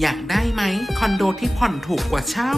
อยากได้ไหมคอนโดที่ผ่อนถูกกว่าเช่า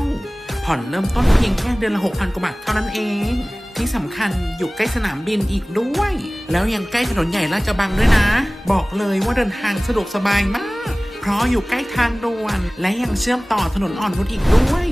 ผ่อนเริ่มต้นเพียงแค่เดือนละ6,000กว่าบาทเท่านั้นเอง ที่สำคัญอยู่ใกล้สนามบินอีกด้วย แล้วยังใกล้ถนนใหญ่ลาดกระบังด้วยนะ บอกเลยว่าเดินทางสะดวกสบายมาก เพราะอยู่ใกล้ทางด่วนและยังเชื่อมต่อถนนอ่อนนุชอีกด้วย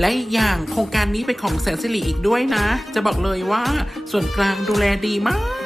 และอีกอย่างโครงการนี้เป็นของแสนสิริอีกด้วยนะ จะบอกเลยว่าส่วนกลางดูแลดีมาก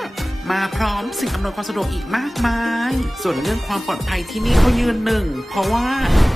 มาพร้อมสิ่งอำนวยความสะดวกอีกมากมาย ส่วนเรื่องความปลอดภัยที่นี่เขายืนหนึ่ง เพราะว่า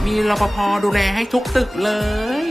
มีรปภดูแลให้ทุกตึกเลย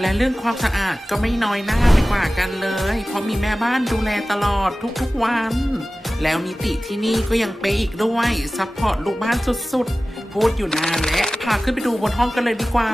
และเรื่องความสะอาดก็ไม่น้อยหน้าไปกว่ากันเลย เพราะมีแม่บ้านดูแลตลอดทุกๆวัน แล้วนิติที่นี่ก็ยังเป๊ะอีกด้วยซัพพอร์ตลูกบ้านสุดๆ พูดอยู่นานและพาขึ้นไปดูบนห้องกันเลยดีกว่า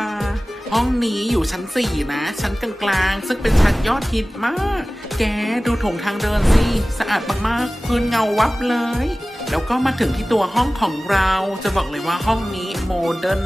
ห้องนี้อยู่ชั้นสี่นะ ชั้นกลางๆ ซึ่งเป็นชั้นยอดฮิตมาก แกดูถงทางเดินสิ สะอาดมากๆ พื้นเงาวับเลย แล้วก็มาถึงที่ตัวห้องของเรา จะบอกเลยว่าห้องนี้โมเดิร์น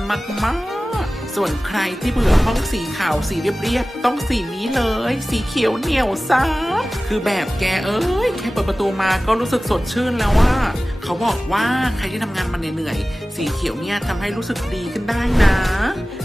มากๆ ส่วนใครที่เบื่อห้องสีขาวสีเรียบๆต้องสีนี้เลย สีเขียวเหนียวซับคือแบบแกเอ้ยแค่เปิดประตูมาก็รู้สึกสดชื่นแล้วว่าเขาบอกว่าใครที่ทำงานมาเหนื่อยๆสีเขียวเนี่ยทำให้รู้สึกดีขึ้นได้นะ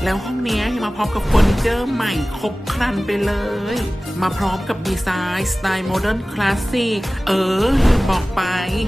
แล้วห้องนี้ยังมาพร้อมกับเฟอร์นิเจอร์ใหม่ครบครันไปเลย มาพร้อมกับดีไซน์สไตล์โมเดิร์นคลาสสิกเออบอกไป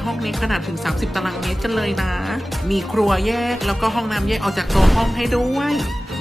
ห้องนี้ขนาดถึง 30 ตารางเมตรกันเลยนะ มีครัวแยกแล้วก็ห้องน้ำแยกออกจากตัวห้องให้ด้วย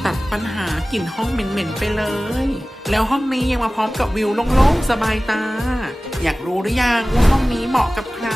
ตัดปัญหากลิ่นห้องเหม็นๆไปเลย แล้วห้องนี้ยังมาพร้อมกับวิวโล่งๆสบายตา อยากรู้หรือยังว่าห้องนี้เหมาะกับใคร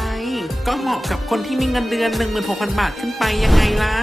ก็เหมาะกับคนที่มีเงินเดือน 16,000 บาทขึ้นไปยังไงล่ะ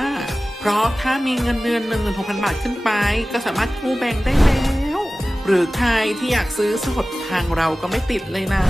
เพราะถ้ามีเงินเดือน 16,000 บาทขึ้นไป ก็สามารถกู้แบงค์ได้แล้วหรือใครที่อยากซื้อสดทางเราก็ไม่ติดเลยนะ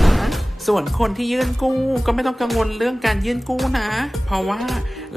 ส่วนคนที่ยื่นกู้ก็ไม่ต้องกังวลเรื่องการยื่นกู้นะ เพราะว่า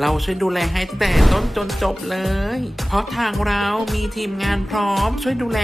เราช่วยดูแลให้ตั้งแต่ต้นจนจบเลย เพราะทางเรามีทีมงานพร้อมช่วยดูแล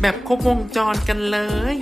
แบบครบวงจรกันเลย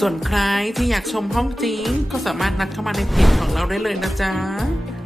ส่วนใครที่อยากชมห้องจริง ก็สามารถนัดเข้ามาในเพจของเราได้เลยนะจ๊ะ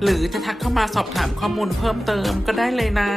หรือจะทักเข้ามาสอบถามข้อมูลเพิ่มเติมก็ได้เลยนะ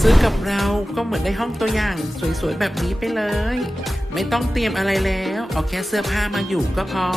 ซื้อกับเราก็เหมือนได้ห้องตัวอย่าง สวยๆแบบนี้ไปเลย ไม่ต้องเตรียมอะไรแล้วเอาแค่เสื้อผ้ามาอยู่ก็พอ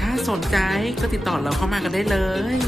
ถ้าสนใจก็ติดต่อเราเข้ามากันได้เลย